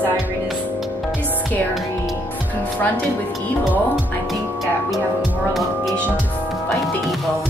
siren is, is scary. Confronted with evil, I think that we have a moral obligation to fight the evil.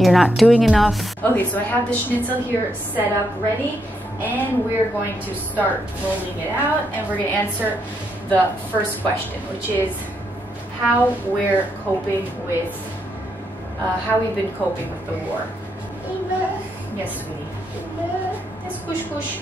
You're not doing enough. Okay, so I have the schnitzel here set up ready and we're going to start rolling it out and we're going to answer the first question, which is how we're coping with, uh, how we've been coping with the war. Yes, sweetie. Yes, kush kush.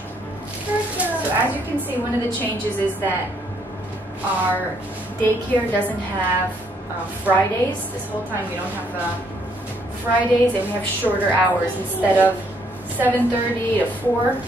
So as you can see, one of the changes is that our daycare doesn't have uh, Fridays. This whole time we don't have uh, Fridays and we have shorter hours instead of 7.30 to 4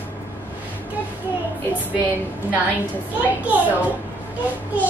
it's been 9 to 3 so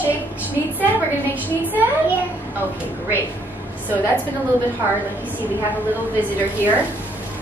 shake schnitzel we're gonna make schnitzel yeah. Okay great. So that's been a little bit hard. Like you see we have a little visitor here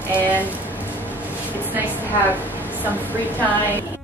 and it's nice to have some free time.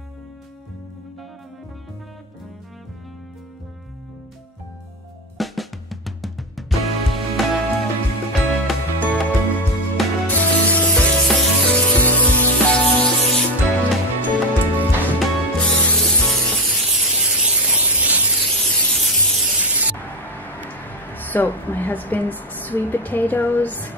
So my husband's sweet potatoes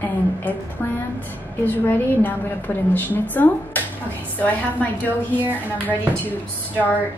and eggplant is ready. Now I'm gonna put in the schnitzel. Okay, so I have my dough here and I'm ready to start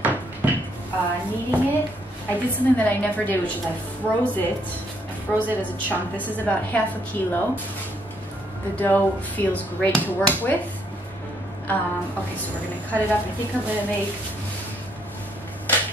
uh, kneading it. I did something that I never did, which is I froze it. I froze it as a chunk. This is about half a kilo. The dough feels great to work with. Um, okay, so we're gonna cut it up. I think I'm gonna make,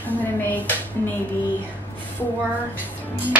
I'm gonna make maybe four, three.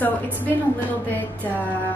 So it's been a little bit, uh,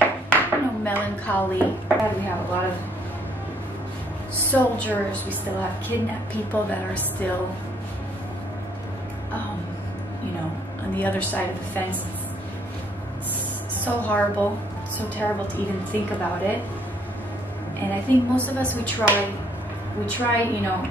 you know, melancholy. We have a lot of soldiers. We still have kidnapped people that are still, um, you know, on the other side of the fence. It's so horrible, so terrible to even think about it. And I think most of us, we try, we try, you know,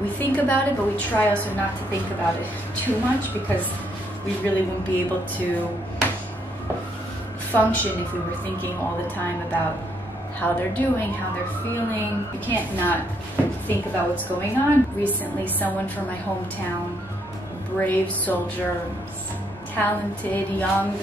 we think about it, but we try also not to think about it too much because we really won't be able to function if we were thinking all the time about how they're doing, how they're feeling. You can't not think about what's going on. Recently, someone from my hometown, brave soldier, talented, young,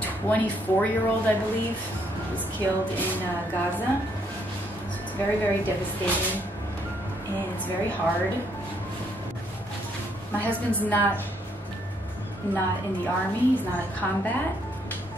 24 year old, I believe, was killed in uh, Gaza. So it's very, very devastating and it's very hard. My husband's not not in the army, he's not in combat.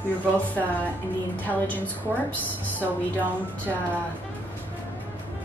We were both uh, in the intelligence corps, so we don't, uh,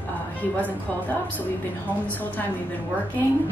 uh, he wasn't called up, so we've been home this whole time, we've been working.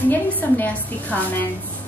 I'm getting some nasty comments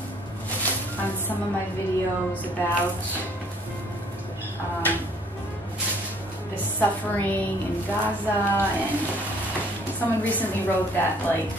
on some of my videos about um, the suffering in Gaza and someone recently wrote that like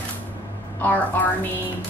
our army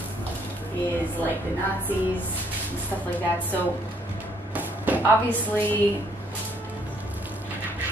is like the Nazis and stuff like that. So obviously,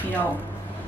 you know,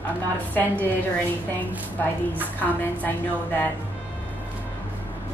I'm not offended or anything by these comments. I know that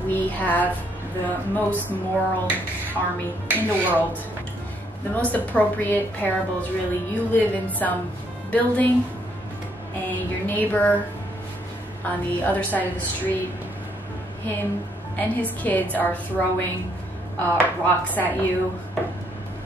we have the most moral army in the world the most appropriate parable is really you live in some building and your neighbor on the other side of the street, him and his kids are throwing uh, rocks at you.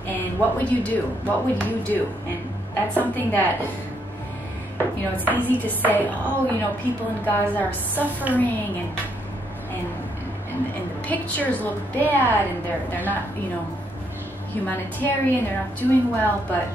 And what would you do? What would you do? And that's something that, you know, it's easy to say, oh, you know, people in Gaza are suffering and, and, and, and the pictures look bad and they're, they're not, you know, humanitarian, they're not doing well, but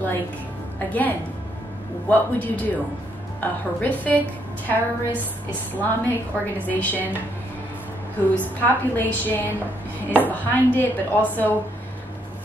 like, again, what would you do? A horrific terrorist Islamic organization whose population is behind it, but also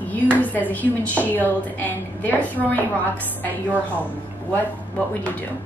used as a human shield, and they're throwing rocks at your home. What what would you do?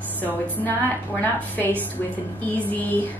So it's not we're not faced with an easy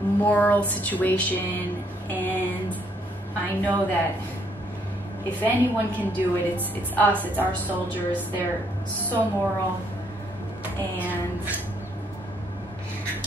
moral situation and I know that if anyone can do it, it's it's us, it's our soldiers. They're so moral and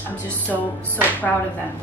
I'm just so so proud of them.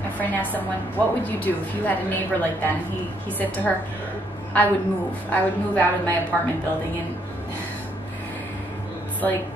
my friend asked someone, what would you do if you had a neighbor like that? And he, he said to her, I would move. I would move out of my apartment building. And it's like,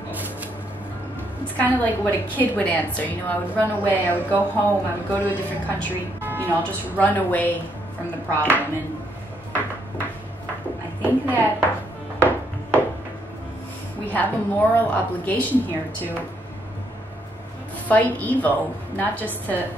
it's kind of like what a kid would answer. You know, I would run away, I would go home, I would go to a different country. You know, I'll just run away from the problem. And think that we have a moral obligation here to fight evil, not just to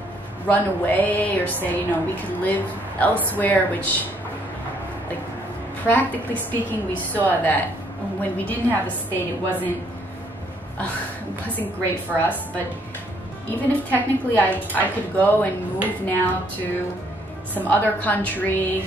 run away or say, you know, we can live elsewhere, which, like, practically speaking, we saw that when we didn't have a state, it wasn't, uh, it wasn't great for us. But even if technically I, I could go and move now to some other country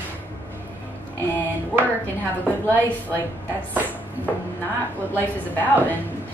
and work and have a good life, like, that's not what life is about. And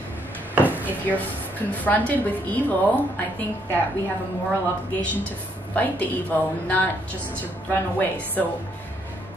if you're confronted with evil, I think that we have a moral obligation to fight the evil, not just to run away. So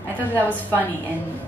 I thought that was funny and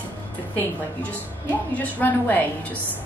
to, to think like you just, yeah, you just run away. You just,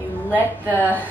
you let the,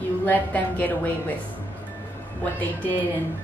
you let them get away with what they did and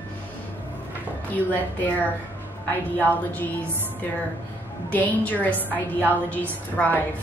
you let their ideologies, their dangerous ideologies thrive.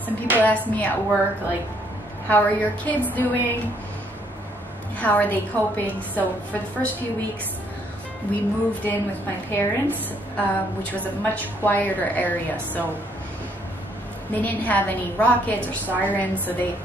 Some people ask me at work, like, how are your kids doing? How are they coping? So for the first few weeks, we moved in with my parents, um, which was a much quieter area. So they didn't have any rockets or sirens, so they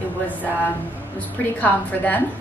it was um, it was pretty calm for them.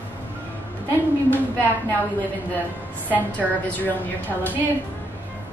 Then we moved back, now we live in the center of Israel near Tel Aviv.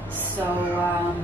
So um,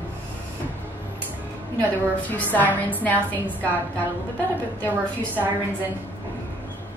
you know, there were a few sirens. Now things got, got a little bit better, but there were a few sirens and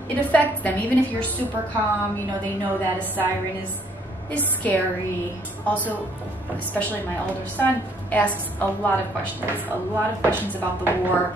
it affects them. Even if you're super calm, you know, they know that a siren is, is scary. Also, especially my older son, asks a lot of questions. A lot of questions about the war.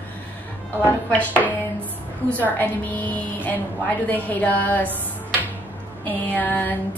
A lot of questions. Who's our enemy and why do they hate us? And,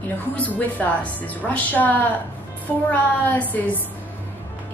you know, who's with us? Is Russia for us? Is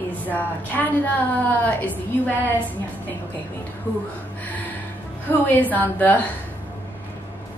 is uh, Canada, is the US, and you have to think, okay, wait, who, who is on the,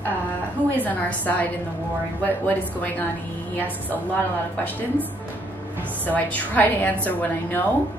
uh, who is on our side in the war and what, what is going on? He, he asks a lot, a lot of questions. So I try to answer what I know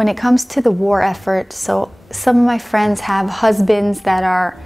when it comes to the war effort, so some of my friends have husbands that are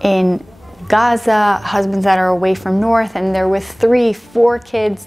in Gaza, husbands that are away from North, and they're with three, four kids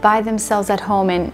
by themselves at home. And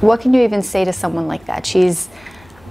what can you even say to someone like that? She's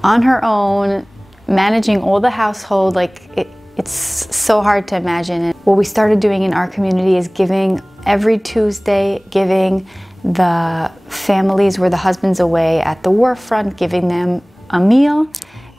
on her own, managing all the household. Like, it, it's so hard to imagine. And what we started doing in our community is giving every Tuesday, giving the families where the husband's away at the war front, giving them a meal.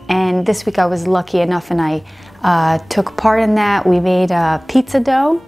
And this week I was lucky enough and I uh, took part in that. We made a pizza dough,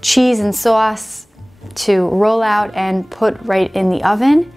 cheese and sauce to roll out and put right in the oven.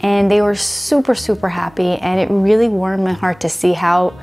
And they were super, super happy. And it really warmed my heart to see how,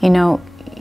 you know,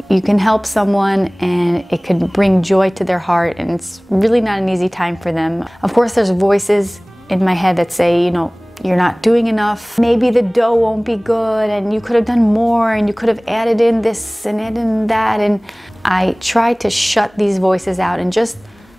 you can help someone and it could bring joy to their heart and it's really not an easy time for them. Of course there's voices in my head that say, you know, you're not doing enough. Maybe the dough won't be good and you could have done more and you could have added in this and added in that. And I try to shut these voices out and just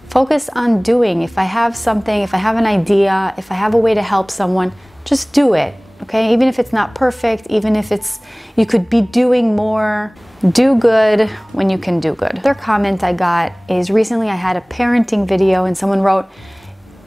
focus on doing. If I have something, if I have an idea, if I have a way to help someone, just do it. Okay, even if it's not perfect, even if it's you could be doing more, do good when you can do good. Another comment I got is recently I had a parenting video and someone wrote,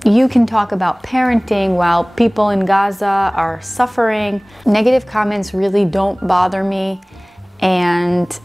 you can talk about parenting while people in Gaza are suffering. Negative comments really don't bother me. and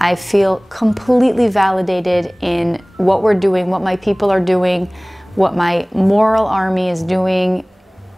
I feel completely validated in what we're doing, what my people are doing, what my moral army is doing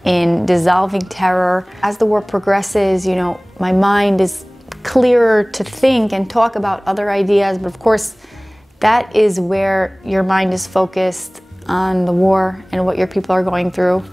in dissolving terror. As the war progresses, you know, my mind is clearer to think and talk about other ideas, but of course, that is where your mind is focused on the war and what your people are going through.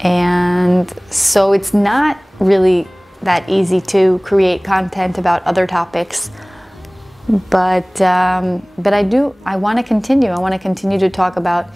And so it's not really that easy to create content about other topics. But, um, but I do, I want to continue. I want to continue to talk about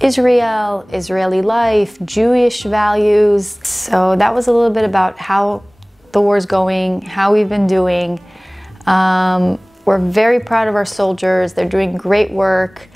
Israel, Israeli life, Jewish values. So that was a little bit about how the war's going, how we've been doing. Um, we're very proud of our soldiers. They're doing great work.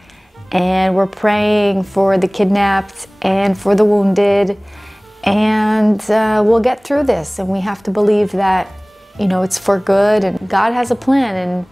And we're praying for the kidnapped and for the wounded. And uh, we'll get through this. And we have to believe that, you know, it's for good and God has a plan. And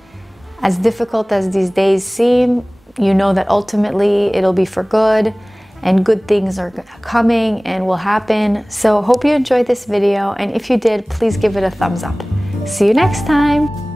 as difficult as these days seem, you know that ultimately it'll be for good and good things are coming and will happen. So hope you enjoyed this video. And if you did, please give it a thumbs up. See you next time.